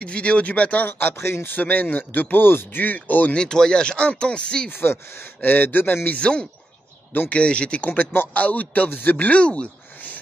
Petite vidéo du matin après une semaine de pause due au nettoyage intensif euh, de ma maison. Donc euh, j'étais complètement out of the blue.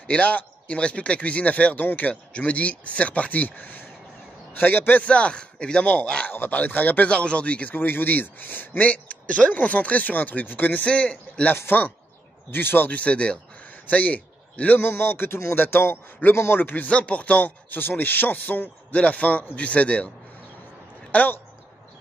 Et là, il me reste plus que la cuisine à faire, donc je me dis, c'est reparti. Chagapesar, évidemment, ah, on va parler de Chagapesar aujourd'hui, qu'est-ce que vous voulez que je vous dise? Mais je vais me concentrer sur un truc. Vous connaissez la fin du soir du Seder. Ça y est, le moment que tout le monde attend, le moment le plus important, ce sont les chansons de la fin du Seder. Alors,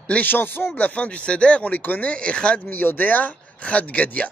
les chansons de la fin du Seder, on les connaît, Echad Miyodea, Chad Gadia.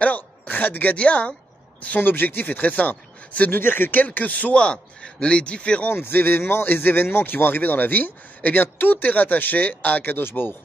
Alors, Chad Gadia, son objectif est très simple. C'est de nous dire que quels que soient les différents événements et événements qui vont arriver dans la vie, eh bien, tout est rattaché à Kadosh Baruch.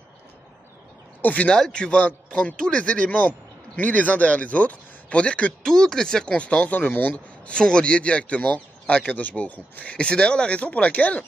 Au final, tu vas prendre tous les éléments mis les uns derrière les autres pour dire que toutes les circonstances dans le monde sont reliées directement à Kadosh Baruch Et c'est d'ailleurs la raison pour laquelle,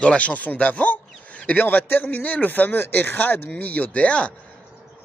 dans la chanson d'avant, eh bien, on va terminer le fameux Echad Miyodea,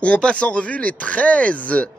où on passe en revue les 13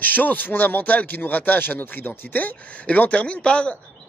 choses fondamentales qui nous rattachent à notre identité. Eh bien, on termine par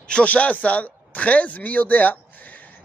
Shosha Asar, 13 Miyodea.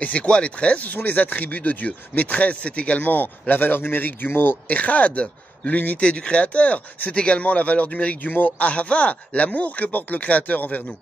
Et c'est quoi les 13 Ce sont les attributs de Dieu. Mais 13, c'est également la valeur numérique du mot Echad, l'unité du Créateur. C'est également la valeur numérique du mot Ahava, l'amour que porte le Créateur envers nous.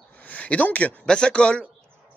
Et donc, bah, ça colle.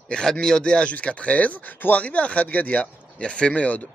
Echad Miodea jusqu'à 13 pour arriver à Chad Gadia. Il y a Femeod.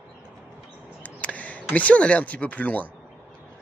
Mais si on allait un petit peu plus loin,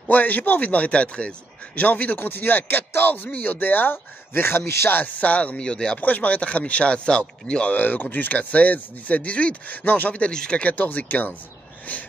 ouais, j'ai pas envie de m'arrêter à 13. J'ai envie de continuer à 14 miyodea, vechamisha asar miyodea. Pourquoi je m'arrête à chamisha asar? Tu peux dire, euh, continue jusqu'à 16, 17, 18. Non, j'ai envie d'aller jusqu'à 14 et 15.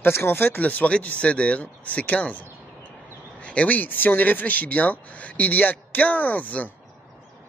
Parce qu'en fait, la soirée du Seder, c'est 15. Et oui, si on y réfléchit bien, il y a 15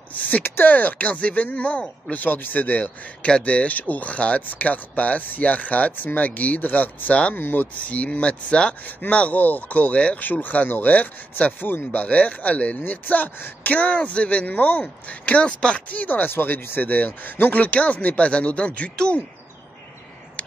secteurs, 15 événements le soir du Seder. Kadesh, Urchatz, Karpas, Yachatz, Magid, Rartza, Motzi, Matzah, Maror, Korer, Shulchan Orer, Tzafun, Barer, Alel, Nirtza. 15 événements, 15 parties dans la soirée du Seder. Donc le 15 n'est pas anodin du tout.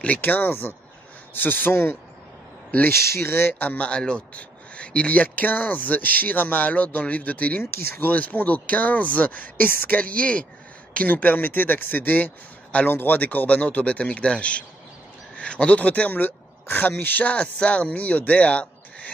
Les 15, ce sont les Shireh à Ma'alot il y a 15 Shira Ma'alot dans le livre de Télim qui correspondent aux 15 escaliers qui nous permettaient d'accéder à l'endroit des Korbanot au Beth Amikdash. En d'autres termes, le Chamisha Asar Miyodea,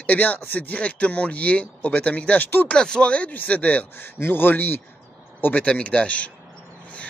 eh bien, c'est directement lié au Beth Amikdash. Toute la soirée du Seder nous relie au Beth Amikdash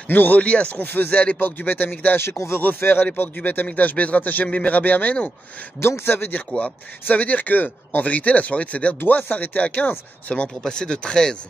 nous relie à ce qu'on faisait à l'époque du Beth Amikdash et qu'on veut refaire à l'époque du Beth Amikdash Bezrat Hashem Amenu. Donc ça veut dire quoi? Ça veut dire que, en vérité, la soirée de Seder doit s'arrêter à 15, seulement pour passer de 13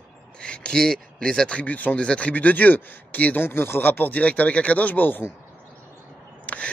qui est les attributs sont des attributs de Dieu, qui est donc notre rapport direct avec Akadosh Baruch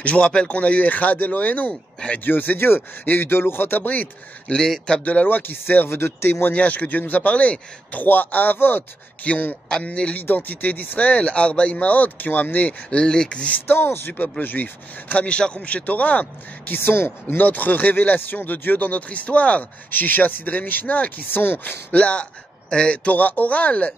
je vous rappelle qu'on a eu Echad Elohenu. Eh, Dieu, c'est Dieu. Il y a eu deux Luchot Abrit, les tables de la loi qui servent de témoignage que Dieu nous a parlé. Trois Avot qui ont amené l'identité d'Israël. Arba Imaot qui ont amené l'existence du peuple juif. Chamisha Torah qui sont notre révélation de Dieu dans notre histoire. Shisha Sidre Mishnah qui sont la eh, Torah orale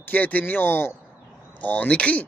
qui a été mis en, en écrit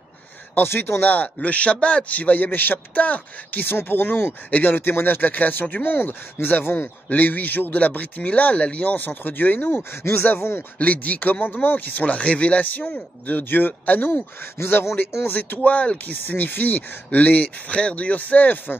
Ensuite, on a le Shabbat, Shivayem et Shaptar, qui sont pour nous, eh bien, le témoignage de la création du monde. Nous avons les huit jours de la Brit Mila, l'alliance entre Dieu et nous. Nous avons les dix commandements, qui sont la révélation de Dieu à nous. Nous avons les onze étoiles, qui signifient les frères de Yosef,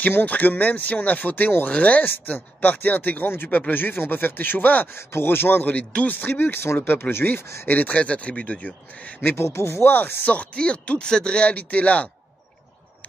qui montre que même si on a fauté, on reste partie intégrante du peuple juif et on peut faire teshuva pour rejoindre les douze tribus qui sont le peuple juif et les treize attributs de Dieu. Mais pour pouvoir sortir toute cette réalité-là,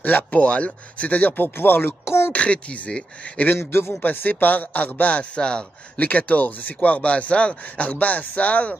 la poal, c'est-à-dire pour pouvoir le concrétiser, eh bien nous devons passer par Arba Asar, les quatorze. C'est quoi Arba Asar Arba Asar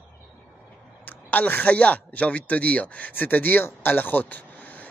Al-Khaya, j'ai envie de te dire, c'est-à-dire Al-Khot.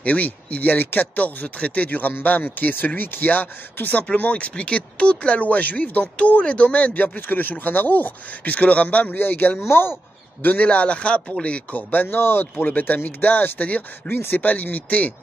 Et oui, il y a les 14 traités du Rambam, qui est celui qui a tout simplement expliqué toute la loi juive dans tous les domaines, bien plus que le Shulchan Aruch, puisque le Rambam lui a également donné la halacha pour les korbanot, pour le Bet c'est-à-dire lui ne s'est pas limité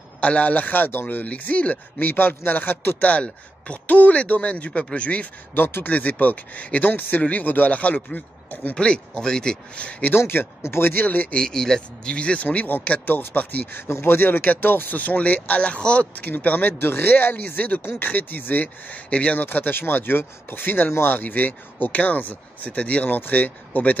à la halacha dans l'exil, mais il parle d'une halacha totale pour tous les domaines du peuple juif dans toutes les époques. Et donc c'est le livre de halacha le plus complet en vérité. Et donc, on pourrait dire, les, et, il a divisé son livre en 14 parties. Donc on pourrait dire le 14, ce sont les halachot qui nous permettent de réaliser, de concrétiser eh bien, notre attachement à Dieu pour finalement arriver au 15, c'est-à-dire l'entrée au Bet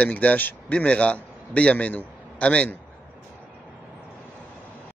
Amikdash, Bimera, Beyamenu. Amen.